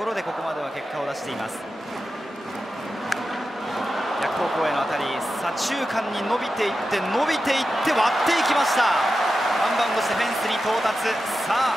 ころでここまでは結果を出しています。逆方向への当たり左中間に伸びていって伸びていって割っていきました。ワンバウンドしてフェンスに到達。さあ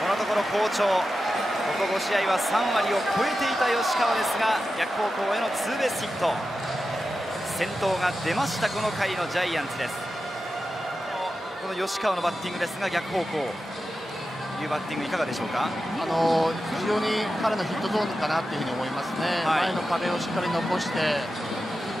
このところ好調。ここ5試合は3割を超えていた吉川ですが逆方向へのツーベースヒット。先頭が出ましたこの回のジャイアンツです。この吉川のバッティングですが逆方向。いうバッティングいかがでしょうか？あの常に彼のヒットゾーンかなというふうに思いますね、はい、前の壁をしっかり残して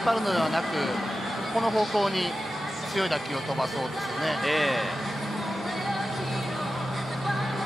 引っ張るのではなくこの方向に強い打球を飛ばそうですよね、えー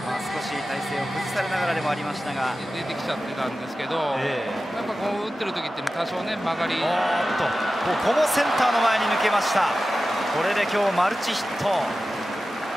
まあ、少し体勢を崩されながらでもありましたが。出てきちゃってたんですけど、えー、やっぱこう打ってる時って多少ね曲がりおっと。ここもセンターの前に抜けました。これで今日マルチヒット。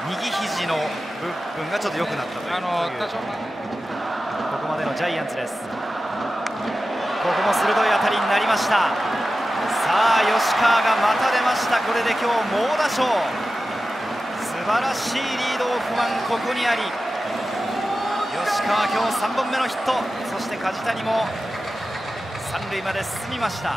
右肘の部分がちょっと良くなったという。あの多少ここまでのジャイアンツです。ここも鋭い当たりになりました。さあ吉川がまた出ました。これで今日猛打賞。素晴らしいリードオフマンここにあり。吉川今日3本目のヒット。そして梶谷も三塁まで進みました。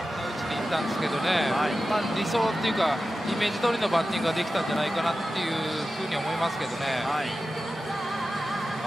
に行ったんですけどね、はい、まあ、理想っていうかイメージ通りのバッティングができたんじゃないかなっていうふうに思いますけどね。はい。ま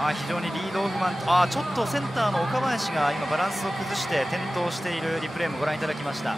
あ、非常にリードオフマンあちょっとセンターの岡林が今バランスを崩して転倒しているリプレイもご覧いただきました。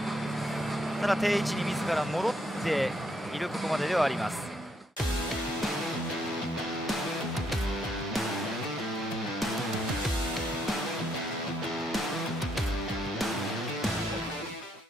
ただ定位置に自ら戻っているここまでではあります。